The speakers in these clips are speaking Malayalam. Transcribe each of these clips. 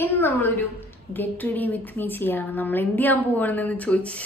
ഇന്ന് നമ്മളൊരു ഗെറ്റ് റെഡി വിത്ത് മീ ചെയ്യാണ്. നമ്മൾ എന്ത് ചെയ്യാൻ പോകണമെന്ന് ചോദിച്ചു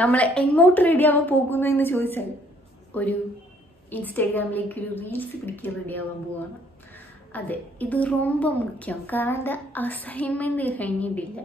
നമ്മൾ എങ്ങോട്ട് റെഡി ആവാൻ പോകുന്നു എന്ന് ചോദിച്ചാൽ ഒരു ഇൻസ്റ്റാഗ്രാമിലേക്ക് ഒരു റീൽസ് പിടിക്കാൻ റെഡി ആവാൻ പോവാണ്. അതെ ഇത് റൊമ്പ മുഖ്യം. കാരണം അസൈൻമെന്റ് കഴിഞ്ഞിട്ടില്ല.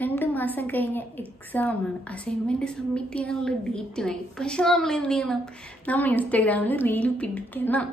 രണ്ട് മാസം കഴിഞ്ഞ എക്സാമാണ് അസൈൻമെന്റ് സബ്മിറ്റ് ചെയ്യാനുള്ള ഡേറ്റ് ആയി. പക്ഷെ നമ്മൾ എന്ത് ചെയ്യണം? നമ്മൾ ഇൻസ്റ്റാഗ്രാമിൽ റീൽ പിടിക്കണം.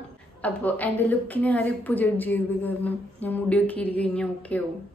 അപ്പോൾ എന്റെ ലുക്കിനെ ആരും ഇപ്പോൾ ജഡ്ജ് ചെയ്തത് കാരണം ഞാൻ മുടിയൊക്കെ ഇരിക്കഴിഞ്ഞാൽ ഓക്കെ ആവും.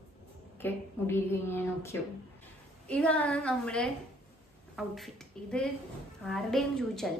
ഓക്കെ മുടി ഇരി കഴിഞ്ഞാൽ ഞാൻ ഓക്കെ ആവും ഇതാണ് നമ്മുടെ ഔട്ട്ഫിറ്റ് ഇത് ആരുടെയെന്ന് ചോദിച്ചാൽ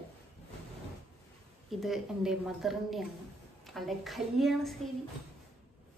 ഇത് എന്റെ മദറിന്റെയാണ് അവളുടെ കല്യാണ സാരി.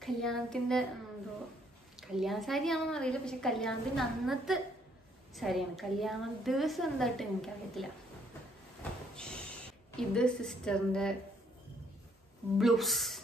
കല്യാണത്തിന്റെ എന്തോ കല്യാണ സാരിയാണെന്ന് അറിയില്ല. പക്ഷെ കല്യാണത്തിന്റെ അന്നത്തെ സാരിയാണ്. കല്യാണ ദിവസം എന്തായിട്ട് എനിക്കറിയത്തില്ല. ഇത് സിസ്റ്ററിന്റെ ബ്ലൗസ്.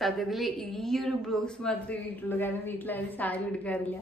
സത്യത്തിൽ ഈ ഒരു ബ്ലൗസ് മാത്രമേ വീട്ടിലുള്ളൂ. കാരണം വീട്ടിലാരും സാരി എടുക്കാറില്ല.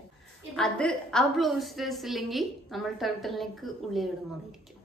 അത് ആ ബ്ലൗസ് ഡ്രസ് ഇല്ലെങ്കിൽ നമ്മൾ ടർട്ടലിലേക്ക് ഉള്ളിലിടുന്നതായിരിക്കും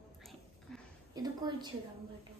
ഇത് കുഴിച്ചിടാൻ പറ്റും.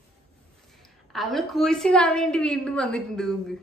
അവൾ കുഴിച്ചിടാൻ വേണ്ടി വീണ്ടും വന്നിട്ടുണ്ട് നമുക്ക്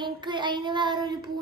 എനിക്ക് അതിന് വേറൊരു പൂ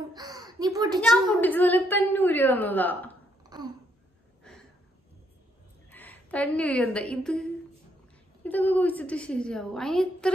നീ പൊട്ടി ഞാൻ പൊട്ടിച്ചതല്ല തന്നൂര് വന്നതാ. തന്നൂര് എന്താ ഇത് ഇതൊക്കെ കുഴിച്ചിട്ട് ശരിയാവും. അതിന് ഇത്ര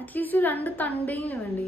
അറ്റ്ലീസ്റ്റ് രണ്ട് തണ്ടെങ്കിലും വേണ്ടേ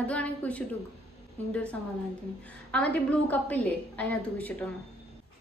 അത് വേണമെങ്കിൽ കുഴിച്ചിട്ട് വെക്കും. എന്റെ ഒരു സമാധാനത്തിന്. ആ മറ്റേ ബ്ലൂ കപ്പില്ലേ അതിനകത്ത് കുഴിച്ചിട്ടോ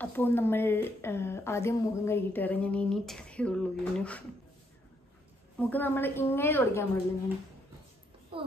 അപ്പോൾ നമ്മൾ ആദ്യം മുഖം കഴുകിയിട്ട് വരാം ഞാൻ എണീറ്റതേ ഉള്ളൂ ഇതിനു മുഖം നമ്മൾ ഇങ്ങനെ തുടയ്ക്കാൻ പാടില്ല ഞാൻ ഓ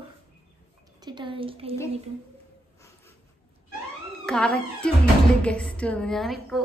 കറക്റ്റ് വീട്ടിൽ ഗസ്റ്റ് വന്നു ഞാനിപ്പോ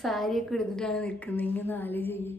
സാരിയൊക്കെ എടുത്തിട്ടാണ് നിൽക്കുന്നത്. ഇങ്ങനെ ആലോചിക്കും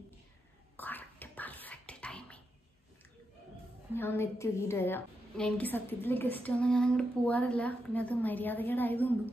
ഞാൻ എത്തി നോക്കിയിട്ട് വരാം. എനിക്ക് സത്യത്തിൽ ഗസ്റ്റ് ഒന്നും ഞാൻ അങ്ങോട്ട് പോവാറില്ല. പിന്നെ അത് മര്യാദകേടായതുകൊണ്ടും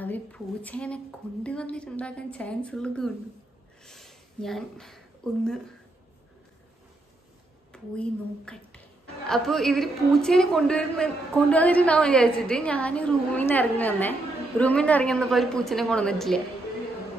അവർ പൂച്ചേനെ കൊണ്ടുവന്നിട്ടുണ്ടാക്കാൻ ചാൻസ് ഉള്ളതുകൊണ്ടും ഞാൻ ഒന്ന് പോയി നോക്കട്ടെ. അപ്പോൾ ഇവർ പൂച്ചേനെ കൊണ്ടുവരുന്ന കൊണ്ടുവന്നിട്ടുണ്ടാവും വിചാരിച്ചിട്ട് ഞാൻ റൂമിൽ നിന്ന് ഇറങ്ങി വന്നേ. റൂമിൽ നിന്ന് ഇറങ്ങി വന്നപ്പോൾ അവർ പൂച്ചേനെ കൊണ്ടുവന്നിട്ടില്ല.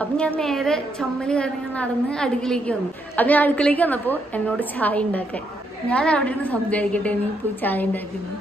അപ്പം ഞാൻ നേരെ ചമ്മൽ കാര്യങ്ങൾ നടന്ന് അടുക്കിലേക്ക് വന്നു. അപ്പം ഞാൻ അടുക്കിലേക്ക് വന്നപ്പോൾ എന്നോട് ചായ ഉണ്ടാക്കാൻ. ഞാൻ അവിടെ ഇരുന്ന് സംസാരിക്കട്ടെ നീ പോയി ചായ ഉണ്ടാക്കുന്നു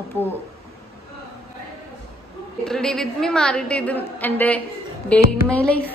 അപ്പോ റെഡി വിത്ത് മീ മാറിയിട്ട് ഇത് എന്റെ ഡേ ഇൻ മൈ ലൈഫ്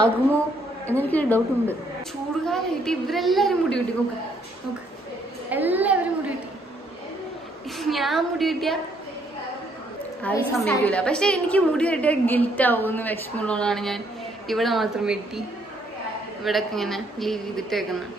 ആകുമോ എന്നെനിക്കൊരു ഡൗട്ട് ഉണ്ട്. ചൂടുകാലായിട്ട് ഇവരെല്ലാവരും മുടി കിട്ടി നോക്ക് നോക്ക്. എല്ലാവരും മുടി കിട്ടി ഞാൻ മുടി കിട്ടിയ ആരും സമ്മതിക്കൂല പക്ഷെ എനിക്ക് മുടി കിട്ടിയ ഗിൽറ്റ് ആവുമെന്ന് വിഷമമുള്ളതാണ് ഞാൻ. ഇവിടെ മാത്രം വെട്ടി. ഇവിടെ ഇങ്ങനെ ലീവ് ചെയ്തിട്ടേക്കുന്നത്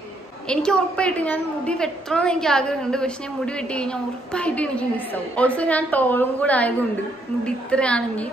എനിക്ക് ഉറപ്പായിട്ട് ഞാൻ മുടി വെട്ടണമെന്ന് എനിക്ക് ആഗ്രഹമുണ്ട്. പക്ഷെ ഞാൻ മുടി വെട്ടി കഴിഞ്ഞാൽ ഉറപ്പായിട്ട് എനിക്ക് മിസ്സാവും ഓൾസോ ഞാൻ ടോളും കൂടെ ആയതുകൊണ്ട് മുടി ഇത്രയാണെങ്കിൽ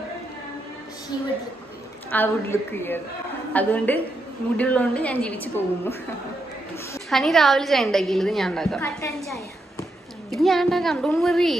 ഐ വുഡ് ലുക്ക് ചെയ്യാറ് അതുകൊണ്ട് മുടിയുള്ളതുകൊണ്ട് ഞാൻ ജീവിച്ചു പോകുന്നു. ഹനി രാവിലെ ചായ ഉണ്ടാക്കിയില്ല? ഇത് ഞാൻ ഉണ്ടാക്കാം. ഇത് ഞാൻ ഉണ്ടാക്കാം. ഡോൺ വെറി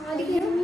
പാൽ കഴിഞ്ഞു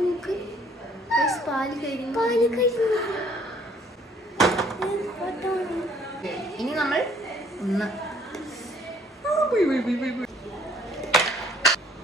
പാൽ കരിഞ്ഞു പാൽ കരിഞ്ഞു ഇനി നമ്മൾ ഒന്ന്.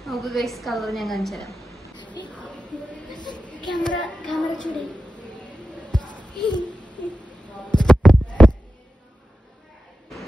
നോക്ക് ഗൈസ് കളർ ഞാൻ കാണിച്ചു തരാം. ക്യാമറ ക്യാമറ ചൂടി.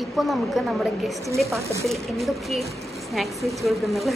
ഇപ്പോൾ നമുക്ക് നമ്മുടെ ഗസ്റ്റിന്റെ പാത്രത്തിൽ എന്തൊക്കെ സ്നാക്സ് വെച്ച് കൊടുക്കുന്നുള്ള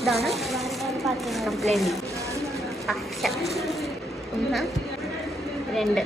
ഇതാണ് കംപ്ലൈന്റ് ഒന്ന് രണ്ട്.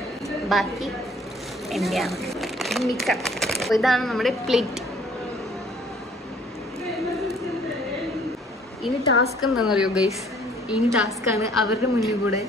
ബാക്കി എന്റെയാണ് മിക്ക. അപ്പോൾ ഇതാണ് നമ്മുടെ പ്ലേറ്റ്. ഇനി ടാസ്ക് എന്താണെന്നറിയോ ഗൈസ്? ഇനി ടാസ്ക്കാണ് അവരുടെ മുന്നിൽ കൂടെ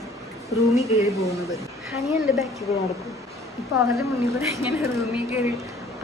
റൂമിൽ കയറി പോകുന്നത്. ഹണി എന്റെ ബാക്കിൽ കൂടെ നടക്കും. ഇപ്പോൾ അവരുടെ മുന്നിൽ കൂടെ ഇങ്ങനെ റൂമിൽ കയറി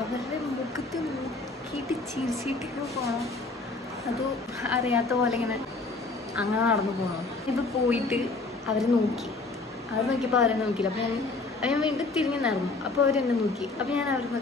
അവരുടെ മുഖത്ത് നോക്കിയിട്ട് ചിരിച്ചിട്ട് ഇങ്ങനെ പോകണം അതോ അറിയാത്ത പോലെ ഇങ്ങനെ അങ്ങനെ നടന്നു പോകണം ഇപ്പോൾ പോയിട്ട് അവരെ നോക്കി. അവർ നോക്കിയപ്പോൾ അവരെ നോക്കിയില്ല. അപ്പോൾ ഞാൻ അപ്പോൾ ഞാൻ വീണ്ടും തിരിഞ്ഞു നടന്നു. അപ്പോൾ അവരെന്നെ നോക്കി. അപ്പോൾ ഞാൻ അവർക്ക്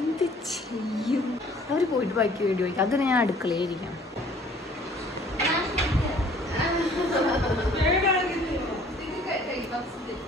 എന്ത് ചെയ്യും? അവർ പോയിട്ട് ബാക്കി വേണ്ടി പോയി അതിന് ഞാൻ അടുക്കളയിലിരിക്കണം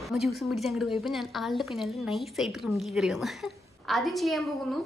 അമ്മ ജ്യൂസും പിടിച്ച് അങ്ങോട്ട് പോയപ്പോൾ ഞാൻ ആളുടെ പിന്നാലെ നൈസായിട്ട് റൂമിൽ കയറി വന്നു. ആദ്യം ചെയ്യാൻ പോകുന്നു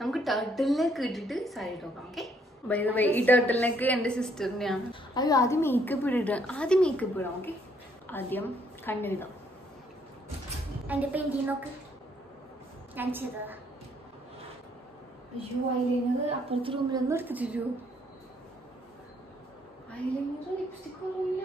നമുക്ക് ടർട്ടിലിനെക്ക് ഇട്ടിട്ട് സാരി നോക്കാം ഓക്കെ ബൈ ദ വൈ ഈ ടർട്ടിലിനെക്ക് എന്റെ സിസ്റ്ററിന്റെയാണ് അയ്യോ ആദ്യം മേക്കപ്പ് ഇട്ടിട്ട് ആദ്യം മേക്കപ്പ് ഇടാം ഓക്കെ ആദ്യം കണ്ണെഴുതാം എന്റെ പെയിന്റിംഗ് നോക്ക്. ഞാൻ ചെയ്തതാ. അയ്യോ ഐലൈനർ അപ്പുറത്തെ റൂമിൽ ഒന്ന് എടുത്തിട്ടോ ഐലൈനർ ലിപ്സ്റ്റിക് ഒന്നുമില്ല.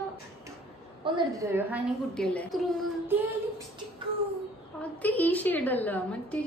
ഒന്ന് എടുത്തിട്ട് വരുമോ ഹനി കുട്ടിയല്ലേ ലിപ്സ്റ്റിക് അത് ഈ ഷെയ്ഡല്ല മറ്റേ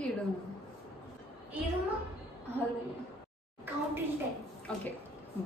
ten okay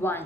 one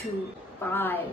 two five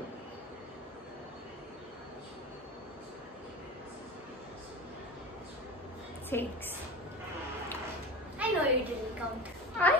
I know you did count I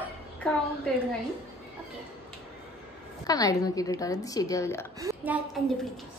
count ചെയ്ത് കഴിഞ്ഞു ഓക്കെ കണ്ണാടി നോക്കിയിട്ട് ഇത് ശരിയാവില്ല. ഞാൻ എന്റെ പിടിക്കും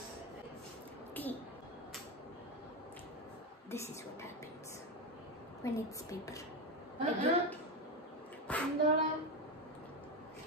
this is what happens when it's paper എന്താണ്?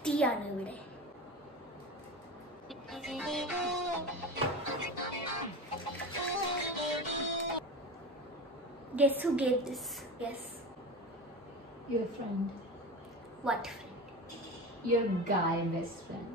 ടി ആണ് ഇവിടെ. Guess who gave this? Yes. Your friend. what friend? Your guy best friend.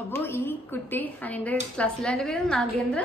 അപ്പോ ഈ കുട്ടി ഹനിന്റെ ക്ലാസ്സിലെ എന്റെ പേര്? നാഗേന്ദ്ര?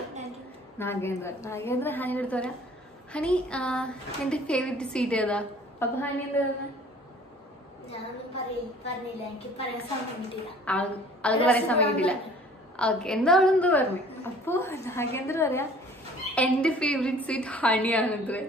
നാഗേന്ദ്ര. നാഗേന്ദ്ര. ഹനിയുടെ അടുത്ത് പറയാം. ഹണി എന്റെ ഫേവറേറ്റ് സ്വീറ്റ് ഏതാ? അപ്പൊ ഹണി എന്താ പറഞ്ഞില്ല. എനിക്ക് പറയാൻ സമയം കിട്ടില്ല ആൾ ആൾക്ക് പറയാൻ സമയം കിട്ടില്ല ഓക്കെ എന്താ അവളെന്തോ പറഞ്ഞു? അപ്പോ നാഗേന്ദ്ര പറയാ എന്റെ ഫേവറേറ്റ് സ്വീറ്റ് ഹണിയാണത്രേ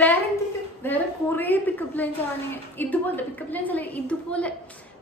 വേറെ എന്തൊക്കെ? വേറെ കുറേ പിക്കപ്പ് ലൈൻസ് ആണ്. ഇതുപോലെ പിക്കപ്പ് ലൈൻസ് അല്ല ഇതുപോലെ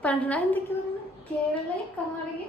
പറഞ്ഞിട്ടുണ്ട്. എന്തൊക്കെയാ പറയുന്നത് കേരള കർണാടക.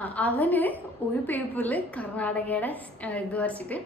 ആ, അവന് ഒരു പേപ്പറിൽ കർണാടകയുടെ ഇത് വരച്ചിട്ട്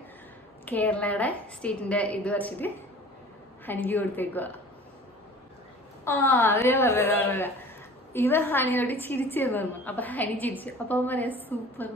കേരളയുടെ സ്റ്റേറ്റിന്റെ ഇത് വരച്ചിട്ട് ഹനിക്ക് കൊടുത്തേക്കുക ആ അതേ പറഞ്ഞ ഹനിയോട് ചിരിച്ചു തന്നു അപ്പൊ ഹനി ചിരിച്ചു. അപ്പൊ അവൻ പറയാ super.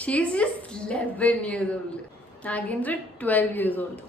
She's just eleven years old Nagendra twelve years old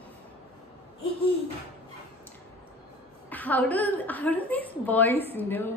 how do how do these boys know?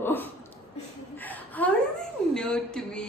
How do they know to be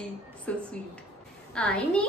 so sweet? ആ ഇനി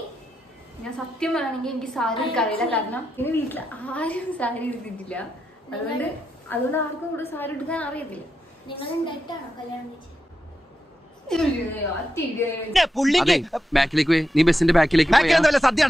ഞാൻ സത്യം പറയണെങ്കിൽ എനിക്ക് സാരി എടുക്കാറില്ല കാരണം ഇനി വീട്ടിൽ ആരും സാരി എടുത്തിട്ടില്ല അതുകൊണ്ട് അതുകൊണ്ട് ആർക്കും കൂടെ സാരി എടുക്കാൻ അറിയത്തില്ല. നീ ബസിന്റെ ബാക്കിലേക്ക് സദ്യ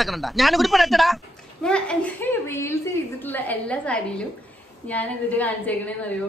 ഞാൻ എന്റെ റീൽസ് ചെയ്തിട്ടുള്ള എല്ലാ സാരിയിലും ഞാൻ എന്നിട്ട് കാണിച്ചേക്കണേന്ന് അറിയോ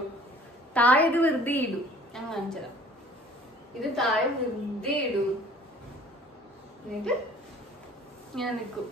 താഴെ ഇത് വെറുതെ ഇടും. ഞാൻ കാണിച്ചുതരാം. ഇത് താഴെ വെറുതെ ഇടൂ. എന്നിട്ട് ഇങ്ങനെ നിൽക്കും.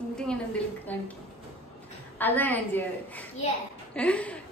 എന്നിട്ട് ഇങ്ങനെ എന്തെങ്കിലും കാണിക്കും. അതാ ഞാൻ ചെയ്യാറ്.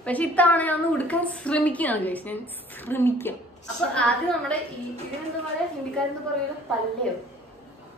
പക്ഷെ ഇത്തവണ ഞാൻ ഒന്ന് ഉടുക്കാൻ ശ്രമിക്കുകയാണ് guys. ഞാൻ ശ്രമിക്കാം. അപ്പൊ ആദ്യം നമ്മുടെ ഈ ഇതിനെന്താ പറയാ? ഹിന്ദിക്കാരെന്ന് പറയുന്നത് പല്ലയോ?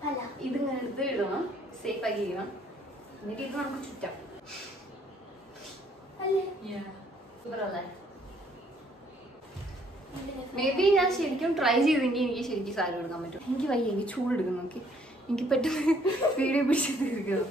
അല്ല ഇതിങ്ങനെ എടുത്ത് ഇടണം. സേഫ് ആക്കി ഇടണം. എന്നിട്ട് ഇത് നമുക്ക് ചുറ്റാം. അല്ലേ? സൂപ്പറല്ലേ മേ ബി ഞാൻ ശരിക്കും ട്രൈ ചെയ്തെങ്കിൽ എനിക്ക് ശരിക്കും സാരി കൊടുക്കാൻ പറ്റും. എനിക്ക് വയ്യ എനിക്ക് ചൂടെടുക്കണം നോക്കി. എനിക്ക് പെട്ടെന്ന് വീഡിയോ പിടിച്ച് തീർക്കണം.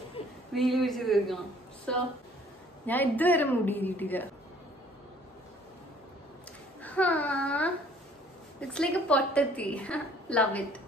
വീഡിയോ പിടിച്ച് തീർക്കണം. സോ ഞാൻ ഇതുവരെ മുടി ചെയ്തിട്ടില്ല ഇറ്റ്സ് ലൈക്ക് പൊട്ടത്തി. ലവ് ഇറ്റ്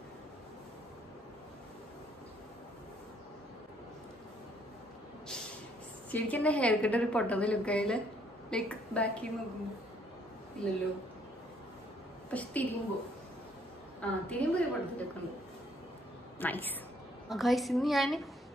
ശരിക്കും എന്റെ ഹെയർ കട്ട് ഒരു പൊട്ടത് ലുക്കായിൽ ലൈക്ക് ബാക്കി നോക്കുന്നു ഇല്ലല്ലോ. പക്ഷെ തിരിയുമ്പോ ആ തിരിയുമ്പോ ഒരു പൊട്ടത് നൈസ് ഗൈസ് ഇന്ന് ഞാൻ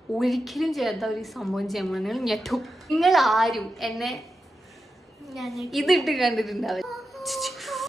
ഒരിക്കലും ചെയ്യാത്ത ഒരു സംഭവം ചെയ്യുമ്പോൾ നിങ്ങൾ ഞെട്ടും. നിങ്ങൾ ആരും എന്നെ ഞാൻ ഇതിട്ട് കണ്ടിട്ടുണ്ടാവില്ല.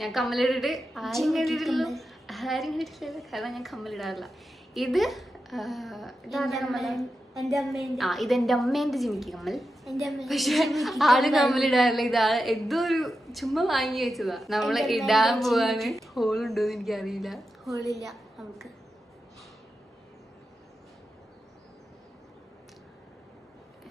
ഞാൻ കമ്മലിട്ടിട്ട് ആരും കണ്ടിട്ടില്ല ആരും കണ്ടിട്ടില്ലല്ലോ കാരണം ഞാൻ കമ്മലിടാറില്ല. ഇത് ആ, ഇതാണ് കമ്മൽ എന്റെ ആ ഇതെന്റെ അമ്മേന്റെ ജിമിക്ക് കമ്മൽ. എന്റെ പക്ഷെ ആൾ കമ്മലിടാറില്ല ഇതാ എന്തോ ഒരു ചുമ്മാ വാങ്ങി വെച്ചതാ. നമ്മൾ ഇടാൻ പോവാന് ഹോളുണ്ടോ എന്ന് എനിക്കറിയില്ല. ഹോളില്ല നമുക്ക്.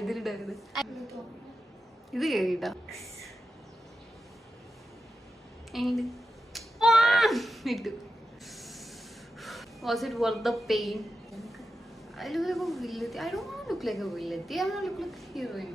ഇതിലിടരുത്. ഇത് കേട്ടോ എങ്ങനെ ഇട്ടു was it worth the pain I look like a villain. I don't want to look like a villain. I want to look like a heroine.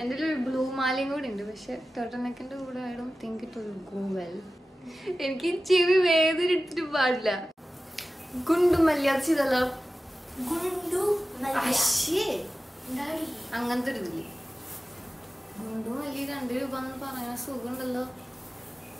എന്റെ ഒരു ബ്ലൂ മാലയും കൂടി ഉണ്ട്. പക്ഷെ ടോട്ടനക്കിന്റെ കൂടെ I don't think it will go well എനിക്ക് ചെവി വേദന എടുത്തിട്ട് പാടില്ല. ഗുണ്ടു മല്യാർ ചെയ്തല്ലോ ഗുണ്ടു അങ്ങനത്തെ ഒരു ഇതില്ലേ? ഗുണ്ടു മല്ലി രണ്ട് രൂപ പറയാൻ സുഖമുണ്ടല്ലോ.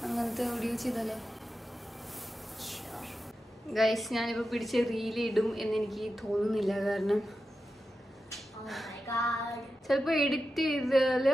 അങ്ങനത്തെ എവിടെയോ ചെയ്താലോ? ഗൈസ് ഞാനിപ്പോ പിടിച്ച് റീൽ ഇടും എന്ന് എനിക്ക് തോന്നുന്നില്ല കാരണം. ഓ മൈ ഗാഡ് ചിലപ്പോ എഡിറ്റ് ചെയ്താൽ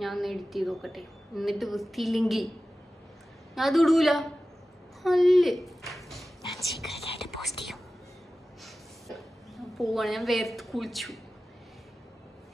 ഞാൻ ഒന്ന് എഡിറ്റ് ചെയ്ത് നോക്കട്ടെ. എന്നിട്ട് വൃത്തിയില്ലെങ്കിൽ ഞാൻ അത് ഇടൂല. അല്ലേ ഞാൻ സീക്രട്ട് ആയിട്ട് പോസ്റ്റ് ചെയ്യും. ഞാൻ പോവാണ്. ഞാൻ വേർത്ത് കുളിച്ചു.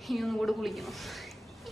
ഇനി ഒന്നും കൂടെ കുളിക്കണം.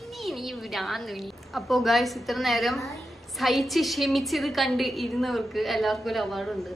ഇനി എനിക്ക് ഭ്രാന്ത് ഇനി. അപ്പോ ഗായ്സ് ഇത്ര നേരം സഹിച്ച് ക്ഷമിച്ചത് കണ്ട് ഇരുന്നവർക്ക് എല്ലാവർക്കും ഒരു അവാർഡുണ്ട്.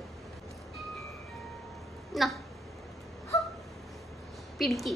പിടിക്കി.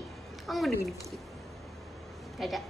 അങ്ങോട്ട് പിടിക്കി. തരാം.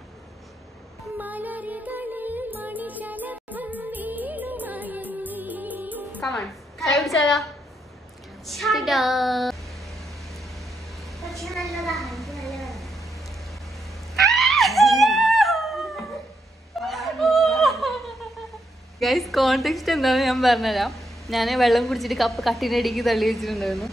ഗൈസ് കോണ്ടെക്സ്റ്റ് എന്താണെന്ന് ഞാൻ പറഞ്ഞുതരാം. ഞാൻ വെള്ളം കുടിച്ചിട്ട് കപ്പ് കട്ടിനടിക്ക് തള്ളി വെച്ചിട്ടുണ്ടായിരുന്നു.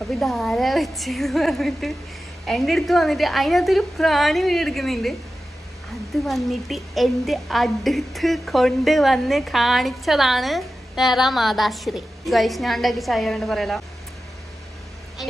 അപ്പൊ ഇത് ആരാ വെച്ചെന്ന് പറഞ്ഞിട്ട് എന്റെ അടുത്ത് വന്നിട്ട് അതിനകത്തൊരു പ്രാണി വീടെടുക്കുന്നുണ്ട് അത് വന്നിട്ട് എന്റെ അടുത്ത് കൊണ്ട് വന്ന് കാണിച്ചതാണ് നേറാ മാതാശ്രീ. ഗൈസ് ഞാൻ ഉണ്ടാക്കി ചായ വേണ്ട പറയലാം?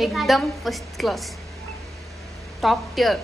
എക്ദം ഫസ്റ്റ് ക്ലാസ് ടോപ്പ് ടിയർ